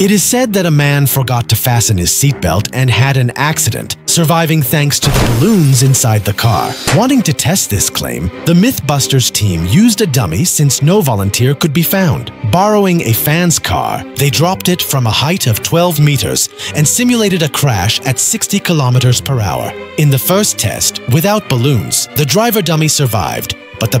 It is said that a man forgot to fasten his seatbelt and had an accident, surviving thanks to the balloons inside the car. Wanting to test this claim, the Mythbusters team used a dummy since no volunteer could be found. Borrowing a fan's car, they dropped it from a height of 12 meters and simulated a crash at 60 kilometers per hour. In the first test, without balloons, the driver dummy survived, but the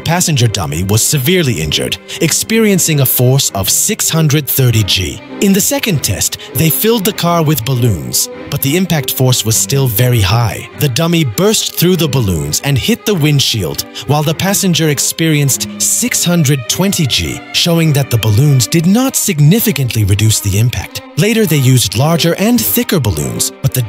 passenger dummy was severely injured, experiencing a force of 630 G. In the second test, they filled the car with balloons, but the impact force was still very high. The dummy burst through the balloons and hit the windshield, while the passenger experienced 620 G, showing that the balloons did not significantly reduce the impact. Later, they used larger and thicker balloons, but the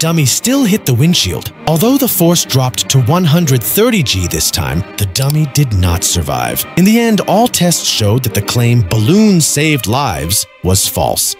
dummy still hit the windshield. Although the force dropped to 130 G this time, the dummy did not survive. In the end, all tests showed that the claim balloons saved lives was false.